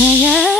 Yeah.